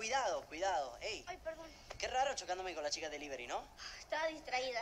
cuidado, cuidado. Ey, Ay, perdón. qué raro chocándome con la chica delivery, ¿no? Estaba distraída.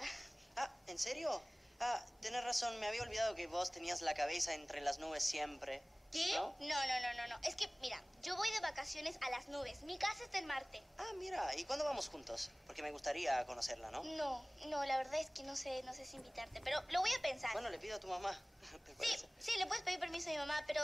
Ah, ¿en serio? Ah, tenés razón, me había olvidado que vos tenías la cabeza entre las nubes siempre. ¿Qué? ¿No? No, no, no, no, no. Es que, mira, yo voy de vacaciones a las nubes. Mi casa está en Marte. Ah, mira, ¿y cuándo vamos juntos? Porque me gustaría conocerla, ¿no? No, no, la verdad es que no sé, no sé si invitarte, pero lo voy a pensar. Bueno, le pido a tu mamá. ¿Te sí, sí, le puedes pedir permiso a mi mamá, pero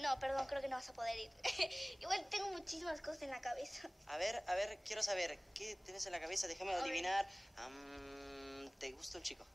no, perdón, creo que no vas a poder ir. Igual tengo muchísimas cosas en la cabeza. A ver, a ver, quiero saber, ¿qué tienes en la cabeza? Déjame adivinar. Am, ¿Te gusta un chico?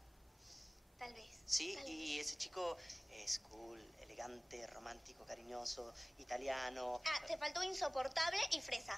Tal vez. Sí, tal y ese chico es cool, elegante, romántico, cariñoso, italiano. Ah, te faltó insoportable y fresa.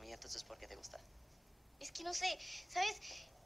Mm, ¿Y entonces por qué te gusta? Es que no sé, ¿sabes?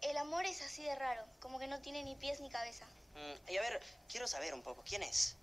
El amor es así de raro, como que no tiene ni pies ni cabeza. Mm, y a ver, quiero saber un poco, ¿quién es?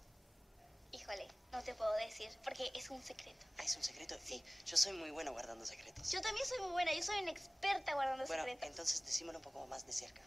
No te puedo decir, porque es un secreto. Ah, es un secreto. Sí. Yo soy muy bueno guardando secretos. Yo también soy muy buena, yo soy una experta guardando bueno, secretos. entonces decímelo un poco más de cerca.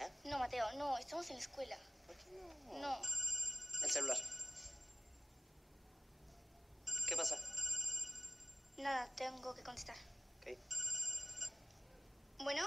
¿eh? No, Mateo, no, estamos en la escuela. ¿Por qué no? No. El celular. ¿Qué pasa? Nada, tengo que contestar. Ok. ¿Bueno?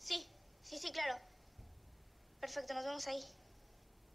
Sí, sí, sí, claro. Perfecto, nos vemos ahí.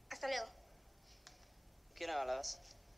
Hasta luego qué hora?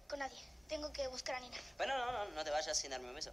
Con nadie. Tengo que buscar a Nina. Bueno, no, no, no te vayas sin darme un beso.